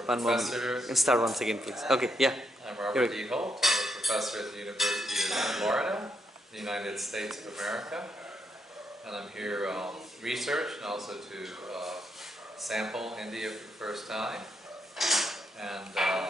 I'm One moment. professor. You can start once again, please. Okay, yeah. I'm Robert D. Holt. I'm a professor at the University of Florida, the United States of America. And I'm here on research and also to uh, sample India for the first time. And uh,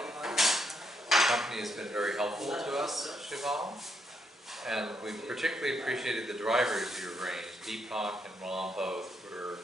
the company has been very helpful to us, Shivam. And we particularly appreciated the drivers you arranged. Deepak and Ram both were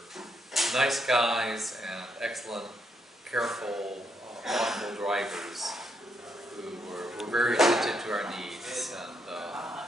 nice guys and excellent, careful, uh, thoughtful drivers who were, were very attentive to our needs and uh,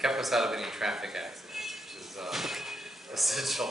kept us out of any traffic accidents, which is uh, essential.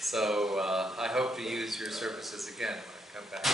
So uh, I hope to use your services again when I come back.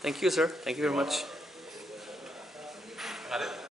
Thank you, sir. Thank you very much.